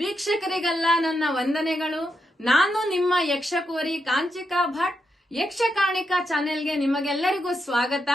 ವೀಕ್ಷಕರಿಗೆಲ್ಲ ನನ್ನ ವಂದನೆಗಳು. ನಾನು ನಿಮ್ಮ ಯಕ್ಷಕೋರಿ ಕಾಂಚಿಕಾ ಭಟ್, ಯಕ್ಷಕಾಣಿಕಾ ಚಾನೆಲ್ಗೆ ನಿಮಗೆಲ್ಲರಿಗೂ ಸ್ವಾಗತ.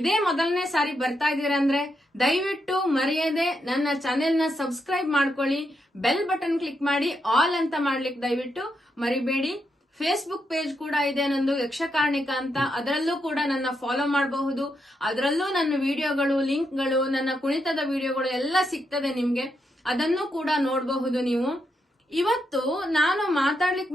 ಇದೇ ಮೊದಲನೇ ಸಾರಿ ಬರ್ತಾ ಇದೀರಂದ್ರೆ ದಯವಿಟ್ಟು ಮರೆಯದೆ ನನ್ನ ಚಾನೆಲ್ನ ಸಬ್ಸ್ಕ್ರೈಬ್ ಮಾಡ್ಕೊಳ್ಳಿ, ಬೆಲ್ ಬಟನ್ ಕ್ಲಿಕ್ ಮಾಡಿ, ಆಲ್ ಅಂತ ಮಾಡ್ಲಿಕ್ಕೆ ದಯವಿಟ್ಟು ಮರಿಬೇಡಿ. ಫೇಸ್ಬುಕ್ ಪೇಜ್ ಕೂಡ ಇದೆ ನಂದು ಯಕ್ಷಕಾರ್ಣಿಕ ಅಂತ. ಅದರಲ್ಲೂ ಕೂಡ ನನ್ನ ಫಾಲೋ ಮಾಡಬಹುದು. ಅದರಲ್ಲೂ ನನ್ನ ವಿಡಿಯೋಗಳು, ಲಿಂಕ್ಗಳು, ನನ್ನ ಕುಣಿತದ ವಿಡಿಯೋಗಳು ಎಲ್ಲ ಸಿಗ್ತದೆ ನಿಮ್ಗೆ. ಅದನ್ನು ಕೂಡ ನೋಡಬಹುದು ನೀವು. ಇವತ್ತು ನಾನು ಮಾತಾಡ್ಲಿಕ್ಕೆ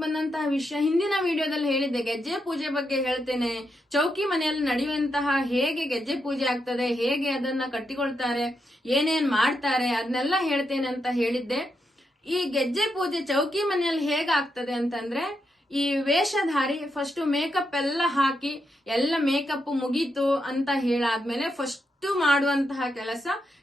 ಬಂದಂತಹ ವಿಷಯ ಹಿಂದಿನ ವಿಡಿಯೋದಲ್ಲಿ ಹೇಳಿದ್ದೆ, ಗೆಜ್ಜೆ ಪೂಜೆ ಬಗ್ಗೆ ಹೇಳ್ತೇನೆ. ಚೌಕಿ ಮನೆಯಲ್ಲಿ ನಡೆಯುವಂತಹ ಹೇಗೆ ಗೆಜ್ಜೆ ಪೂಜೆ ಆಗ್ತದೆ, ಹೇಗೆ ಅದನ್ನ ಕಟ್ಟಿಕೊಳ್ತಾರೆ, ಏನೇನ್ ಮಾಡ್ತಾರೆ ಅದನ್ನೆಲ್ಲ ಹೇಳ್ತೇನೆ ಅಂತ ಹೇಳಿದ್ದೆ. ಈ ಗೆಜ್ಜೆ ಪೂಜೆ ಚೌಕಿ ಮನೆಯಲ್ಲಿ ಹೇಗಾಗ್ತದೆ ಅಂತಂದ್ರೆ, ಈ ವೇಷಧಾರಿ ಫಸ್ಟ್ ಮೇಕಪ್ ಎಲ್ಲ ಹಾಕಿ, ಎಲ್ಲ ಮೇಕಪ್ ಮುಗೀತು ಅಂತ ಹೇಳಾದ್ಮೇಲೆ ಫಸ್ಟ್ ಮಾಡುವಂತಹ ಕೆಲಸ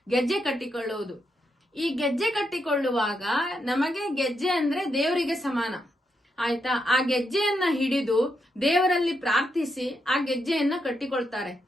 ಗೆಜ್ಜೆ ಕಟ್ಟಿಕೊಳ್ಳುವುದು ಈ ಗೆಜ್ಜೆ ಕಟ್ಟಿಕೊಳ್ಳುವಾಗ ನಮಗೆ ಗೆಜ್ಜೆ ಅಂದ್ರೆ ದೇವರಿಗೆ ಸಮಾನ. ಆಯ್ತಾ? ಆ ಗೆಜ್ಜೆಯನ್ನ ಹಿಡಿದು ದೇವರಲ್ಲಿ ಪ್ರಾರ್ಥಿಸಿ ಆ ಗೆಜ್ಜೆಯನ್ನ ಕಟ್ಟಿಕೊಳ್ತಾರೆ.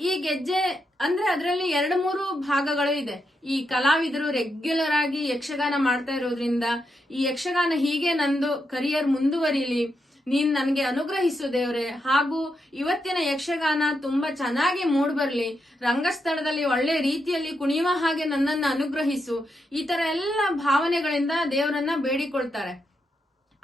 ಈ ಗೆಜ್ಜೆ ಅಂದ್ರೆ ಅದರಲ್ಲಿ ಎರಡು ಮೂರು ಭಾಗಗಳು ಇದೆ. ಈ ಕಲಾವಿದರು ರೆಗ್ಯುಲರ್ ಆಗಿ ಯಕ್ಷಗಾನ ಮಾಡ್ತಾ ಇರೋದ್ರಿಂದ ಈ ಯಕ್ಷಗಾನ ಹೀಗೆ ನಂದು ಕರಿಯರ್ ಮುಂದುವರಿಲಿ. ನೀನ್ ನನಗೆ ಅನುಗ್ರಹಿಸು ದೇವ್ರೆ. ಹಾಗೂ ಇವತ್ತಿನ ಯಕ್ಷಗಾನ ತುಂಬಾ ಚೆನ್ನಾಗಿ ಮೂಡ್ ಬರ್ಲಿ ರಂಗಸ್ಥಳದಲ್ಲಿ ಒಳ್ಳೆ ರೀತಿಯಲ್ಲಿ ಕುಣಿಯುವ ಹಾಗೆ ನನ್ನನ್ನ ಅನುಗ್ರಹಿಸು. ಈ ತರ ಎಲ್ಲ ಭಾವನೆಗಳಿಂದ ದೇವರನ್ನ ಬೇಡಿಕೊಳ್ತಾರೆ.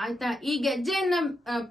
ಆಯ್ತಾ? ಈ ಗೆಜ್ಜೆಯನ್ನ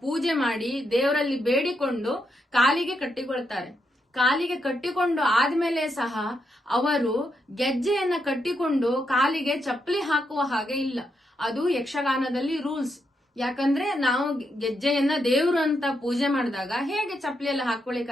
ಪೂಜೆ ಮಾಡಿ ದೇವರಲ್ಲಿ ಬೇಡಿಕೊಂಡು ಕಾಲಿಗೆ ಕಟ್ಟಿಕೊಳ್ತಾರೆ. ಕಾಲಿಗೆ ಕಟ್ಟಿಕೊಂಡು ಆದ್ಮೇಲೆ ಸಹ ಅವರು ಗೆಜ್ಜೆಯನ್ನ ಕಟ್ಟಿಕೊಂಡು ಕಾಲಿಗೆ ಚಪ್ಪಲಿ ಹಾಕುವ ಹಾಗೆ ಇಲ್ಲ. ಅದು ಯಕ್ಷಗಾನದಲ್ಲಿ ರೂಲ್ಸ್. ಯಾಕಂದ್ರೆ ನಾವು ಗೆಜ್ಜೆಯನ್ನ ದೇವ್ರು ಅಂತ ಪೂಜೆ ಮಾಡಿದಾಗ ಹೇಗೆ ಚಪ್ಪಲಿ ಎಲ್ಲ ಹಾಕೊಳಿಕ್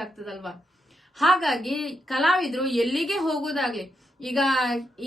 ಹಾಗಾಗಿ ಕಲಾವಿದ್ರು ಎಲ್ಲಿಗೆ ಹೋಗುದಾಗ್ಲಿ, ಈಗ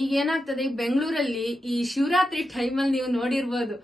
ಈಗ ಏನಾಗ್ತದೆ ಈಗ ಬೆಂಗಳೂರಲ್ಲಿ ಈ ಶಿವರಾತ್ರಿ ಟೈಮಲ್ಲಿ ನೀವು ನೋಡಿರ್ಬೋದು,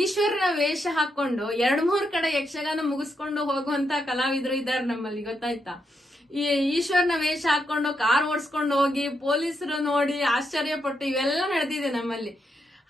ಈಶ್ವರನ ವೇಷ ಹಾಕೊಂಡು ಎರಡ್ ಮೂರ್ ಕಡೆ ಯಕ್ಷಗಾನ ಮುಗಿಸ್ಕೊಂಡು ಹೋಗುವಂತ ಕಲಾವಿದ್ರು ಇದ್ದಾರೆ ನಮ್ಮಲ್ಲಿ, ಗೊತ್ತಾಯ್ತಾ? ಈ ಈಶ್ವರನ ವೇಷ ಹಾಕೊಂಡು ಕಾರ್ ಓಡಿಸ್ಕೊಂಡು ಹೋಗಿ ಪೊಲೀಸರು ನೋಡಿ ಆಶ್ಚರ್ಯ ಪಟ್ಟು ಇವೆಲ್ಲ ನಡೆದಿದೆ ನಮ್ಮಲ್ಲಿ.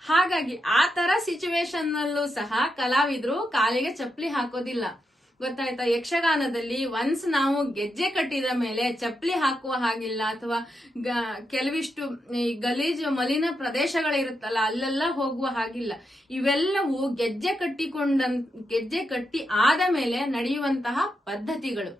ಹಾಗಾಗಿ ಆ ತರ ಸಿಚುವೇಶನ್ ನಲ್ಲೂ ಸಹ ಕಲಾವಿದ್ರು ಕಾಲಿಗೆ ಚಪ್ಪಲಿ ಹಾಕೋದಿಲ್ಲ. ಗೊತ್ತಾಯ್ತಾ? ಯಕ್ಷಗಾನದಲ್ಲಿ ಒನ್ಸ್ ನಾವು ಗೆಜ್ಜೆ ಕಟ್ಟಿದ ಮೇಲೆ ಚಪ್ಪಲಿ ಹಾಕುವ ಹಾಗಿಲ್ಲ ಅಥವಾ ಕೆಲವಿಷ್ಟು ಈ ಗಲೀಜು ಮಲಿನ ಪ್ರದೇಶಗಳಿರುತ್ತಲ್ಲ, ಅಲ್ಲೆಲ್ಲ ಹೋಗುವ ಹಾಗಿಲ್ಲ. ಇವೆಲ್ಲವೂ ಗೆಜ್ಜೆ ಕಟ್ಟಿಕೊಂಡ ಗೆಜ್ಜೆ ಕಟ್ಟಿ ಆದ ಮೇಲೆ ನಡೆಯುವಂತಹ ಪದ್ಧತಿಗಳು.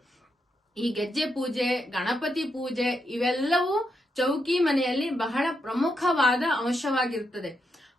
ಈ ಗೆಜ್ಜೆ ಪೂಜೆ, ಗಣಪತಿ ಪೂಜೆ ಇವೆಲ್ಲವೂ ಚೌಕಿ ಮನೆಯಲ್ಲಿ ಬಹಳ ಪ್ರಮುಖವಾದ ಅಂಶವಾಗಿರುತ್ತದೆ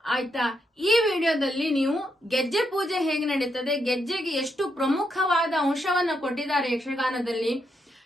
ಆಯ್ತಾ? ಈ ವಿಡಿಯೋದಲ್ಲಿ ನೀವು ಗೆಜ್ಜೆ ಪೂಜೆ ಹೇಗೆ ನಡೀತದೆ, ಗೆಜ್ಜೆಗೆ ಎಷ್ಟು ಪ್ರಮುಖವಾದ ಅಂಶವನ್ನ ಕೊಟ್ಟಿದ್ದಾರೆ ಯಕ್ಷಗಾನದಲ್ಲಿ,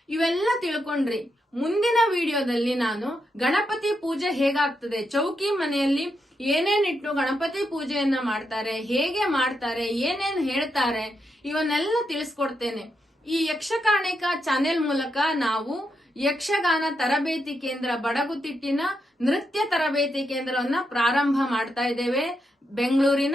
ಇವೆಲ್ಲ ತಿಳ್ಕೊಂಡ್ರಿ. ಮುಂದಿನ ವಿಡಿಯೋದಲ್ಲಿ ನಾನು ಗಣಪತಿ ಪೂಜೆ ಹೇಗಾಗ್ತದೆ, ಚೌಕಿ ಮನೆಯಲ್ಲಿ ಏನೇನಿಟ್ಟು ಗಣಪತಿ ಪೂಜೆಯನ್ನ ಮಾಡ್ತಾರೆ, ಹೇಗೆ ಮಾಡ್ತಾರೆ, ಏನೇನ್ ಹೇಳ್ತಾರೆ, ಇವನ್ನೆಲ್ಲ ತಿಳಿಸ್ಕೊಡ್ತೇನೆ. ಈ ಯಕ್ಷಗಾನಿಕ ಚಾನೆಲ್ ಮೂಲಕ ನಾವು ಯಕ್ಷಗಾನ ತರಬೇತಿ ಕೇಂದ್ರ ಬಡಗುತಿಟ್ಟಿನ ನೃತ್ಯ ತರಬೇತಿ ಕೇಂದ್ರವನ್ನ ಪ್ರಾರಂಭ ಮಾಡ್ತಾ ಇದ್ದೇವೆ. ಬೆಂಗಳೂರಿನ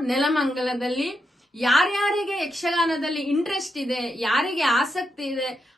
ನೆಲಮಂಗಲದಲ್ಲಿ ಯಾರ್ಯಾರಿಗೆ ಯಕ್ಷಗಾನದಲ್ಲಿ ಇಂಟ್ರೆಸ್ಟ್ ಇದೆ, ಯಾರಿಗೆ ಆಸಕ್ತಿ ಇದೆ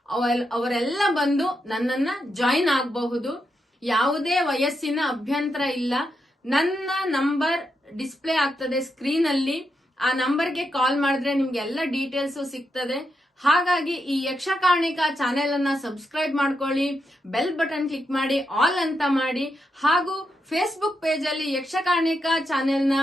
ಅವರೆಲ್ಲ ಬಂದು ನನ್ನನ್ನ ಜಾಯಿನ್ ಆಗಬಹುದು. ಯಾವುದೇ ವಯಸ್ಸಿನ ಅಭ್ಯಂತರ ಇಲ್ಲ. ನನ್ನ ನಂಬರ್ ಡಿಸ್ಪ್ಲೇ ಆಗ್ತದೆ ಸ್ಕ್ರೀನ್ ಅಲ್ಲಿ. ಆ ನಂಬರ್ಗೆ ಕಾಲ್ ಮಾಡಿದ್ರೆ ನಿಮ್ಗೆ ಎಲ್ಲ ಡೀಟೇಲ್ಸ್ ಸಿಗ್ತದೆ. ಹಾಗಾಗಿ ಈ ಯಕ್ಷಕಾರ್ಣಿಕ ಚಾನೆಲ್ ಅನ್ನ ಸಬ್ಸ್ಕ್ರೈಬ್ ಮಾಡ್ಕೊಳ್ಳಿ, ಬೆಲ್ ಬಟನ್ ಕ್ಲಿಕ್ ಮಾಡಿ, ಆಲ್ ಅಂತ ಮಾಡಿ. ಹಾಗೂ ಫೇಸ್ಬುಕ್ ಪೇಜ್ ಅಲ್ಲಿ ಯಕ್ಷಕಾರ್ಣಿಕ ಚಾನೆಲ್ನ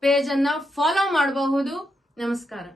ಪೇಜ್ ಅನ್ನ ಫಾಲೋ ಮಾಡಬಹುದು. ನಮಸ್ಕಾರ.